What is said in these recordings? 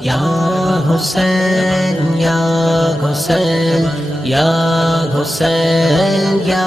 یا حسین یا حسین یا حسین یا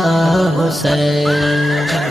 حسین۔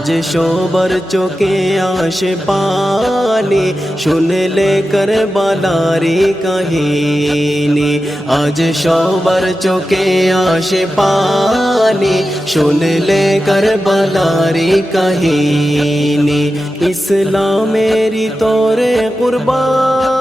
আজ সবার চোখে আসে পানি। শুনলে কর বালারি কাহিনী। আজ সবার চোখে আসে পানি। শুনলে কর বালারি কাহিনী। ইসলামেরি তোরে কুরবানি।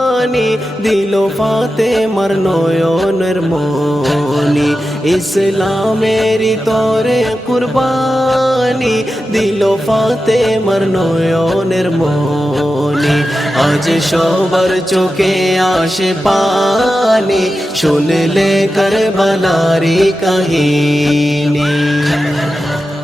দিল ফাতে মার নয়নের মনি ইসলামেরি তোরে কুরবানি দিল ফাতে মার নয়নের মনি আজ সবার চোখে আসে পানি শুনলে কর বালারি কাহিনী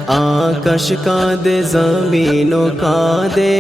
আকাশ কাঁদে জমিনো কাঁদে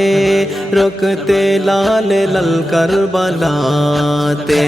রকতে লাল লাল করবলাতে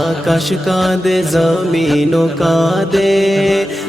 আকাশ কাঁদে জমিনো কাঁদে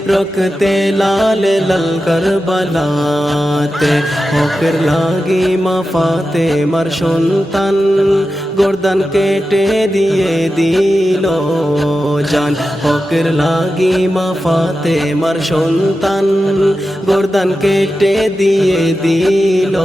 রকতে লাল লাল করবলাতে হকের লাগি মাফাতে মার সন্তান গর্দান কেটে দিয়ে দিল জান হকের লাগি মাফাতে মার সন্তান গর্দান কেটে দিয়ে দিল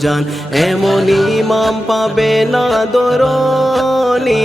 জান। এমনই মাম পাবে না দরনি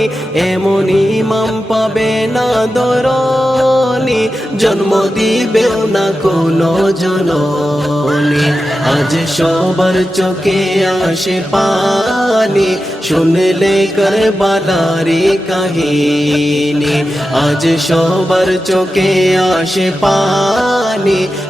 এমনই মাম পাবে না দরনি। জন্ম দিবেও না কোনো জননি। আজ সবার চোখে আসে পানি, শুনলে কর বালারি কাহিনী। আজ সবার চোখে আসে পানি।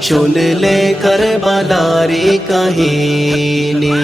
শুনলে কর বালারি কাহিনী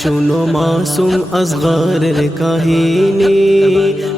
শুনো মাসুম আসগরের কাহিনী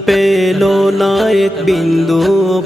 পেল না এক বিন্দু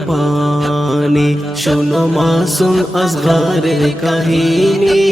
পানি শুনো মাসুম আসগরের কাহিনী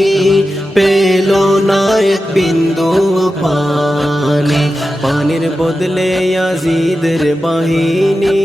পেল না এক বিন্দু পানি পানির বদলে ইয়াজিদের বাহিনী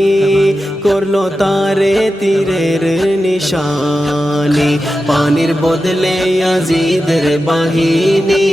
করল তারে তীরের নিশানি। পানির বদলে ইয়াজিদের বাহিনী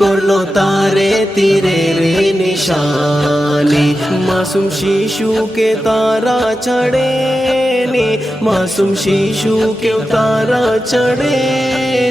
করল তারে তীরের নিশানি। মাসুম শিশুকে তারা চড়েনি মাসুম শিশুকেও তারা চড়েনি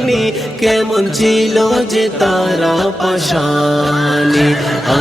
কেমন ছিল যে তারা পাশানি?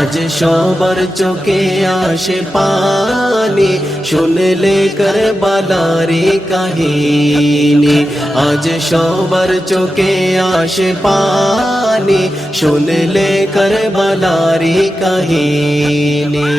আজ সবার চোখে আসে পানি। শুনলে কর বালারি কাহিনী। আজ সবার চোখে আসে পানি। শুনলে কর বালারি কাহিনী।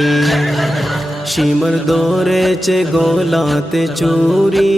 শিমর দৌড়েছে গোলাতে চুরি।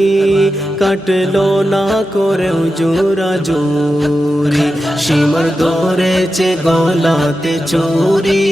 কাটলো না করেও জোরা জোরি শিমর দৌড়েছে গোলাতে চুরি।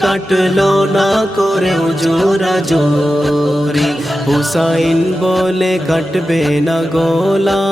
কাটলো না করেও জোরা জোরি হুসাইন বলে কাটবে না গোলা।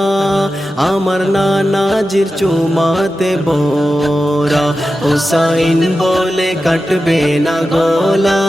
আমার নানাজির চুমাতে বোরা। হুসাইন বলে কাটবে না গোলা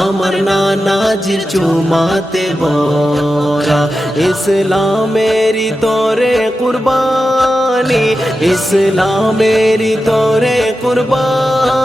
আমার নানাজির চুমাতে বোরা ইসলামেরি তোরে কুরবানি ইসলামেরি তোরে কুরবানি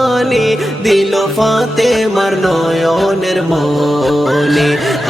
দিল ফাতে মার নয়নের মনে।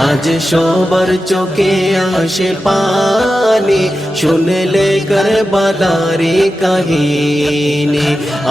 আজ সবার চোখে আসে পানি, শুনলে কর বাদারি কাহিনী।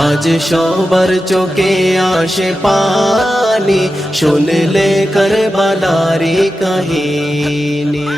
আজ সবার চোখে আসে পানি, শুনলে কর বাদারি কাহিনী।